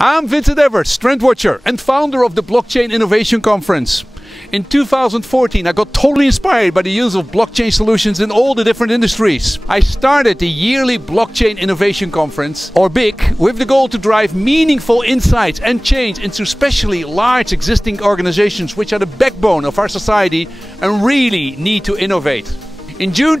I'm Vincent Everts, trend watcher and founder of the Blockchain Innovation Conference. In 2014, I got totally inspired by the use of blockchain solutions in all the different industries. I started the yearly Blockchain Innovation Conference, or BIC, with the goal to drive meaningful insights and change into especially large existing organizations which are the backbone of our society and really need to innovate. In June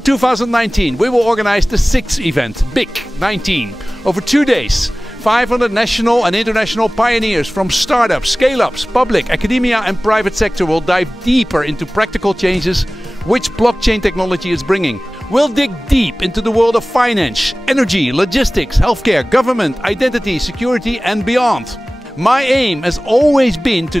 2019, we will organize the sixth event, BIC 19, over two days 500 national and international pioneers from startups, scale-ups, public, academia and private sector will dive deeper into practical changes which blockchain technology is bringing. We'll dig deep into the world of finance, energy, logistics, healthcare, government, identity, security and beyond. My aim has always been to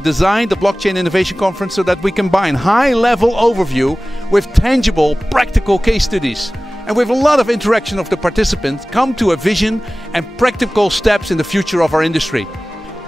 design the Blockchain Innovation Conference so that we combine high-level overview with tangible, practical case studies and with a lot of interaction of the participants, come to a vision and practical steps in the future of our industry.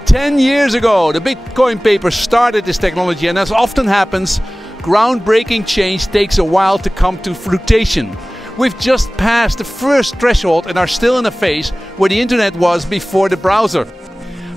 10 years ago, the Bitcoin paper started this technology, and as often happens, groundbreaking change takes a while to come to fruition. We've just passed the first threshold and are still in a phase where the internet was before the browser.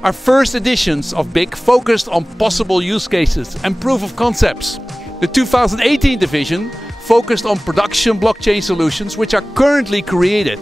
Our first editions of BIC focused on possible use cases and proof of concepts. The 2018 division focused on production blockchain solutions which are currently created.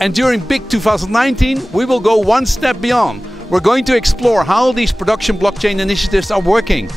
And during BIC 2019, we will go one step beyond. We're going to explore how these production blockchain initiatives are working.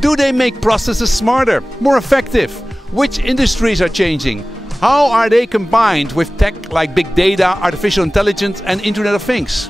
Do they make processes smarter, more effective? Which industries are changing? How are they combined with tech like big data, artificial intelligence and Internet of Things?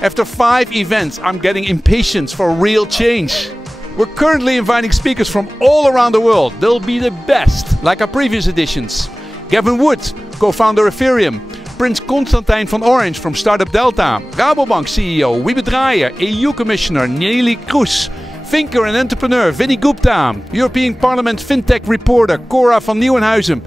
After five events, I'm getting impatient for real change. We're currently inviting speakers from all around the world. They'll be the best, like our previous editions. Gavin Wood, co-founder of Ethereum. Prince Constantijn van Orange from Startup Delta. Rabobank CEO Wiebe Draijer. EU Commissioner Neelie Kroes. Thinker and entrepreneur Vinay Gupta. European Parliament FinTech reporter Cora van Nieuwenhuizen.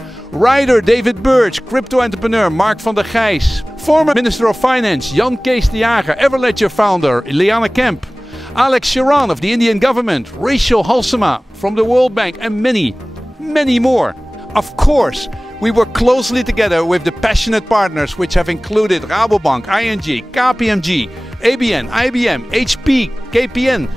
Writer David Birch. Crypto entrepreneur Mark van der Gijs. Former Minister of Finance Jan Kees de Jager. Everledger founder Leanne Kemp. Alex Sharan of the Indian government, Rachel Halsema from the World Bank, and many, many more. Of course, we work closely together with the passionate partners which have included Rabobank, ING, KPMG, ABN, IBM, HP, KPN,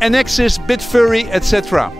Enexis, Bitfury, etc.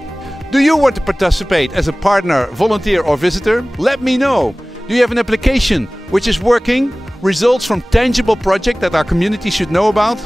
Do you want to participate as a partner, volunteer or visitor? Let me know. Do you have an application which is working? Results from tangible projects that our community should know about?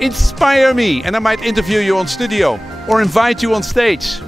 Inspire me and I might interview you on studio or invite you on stage.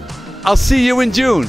I'll see you in June.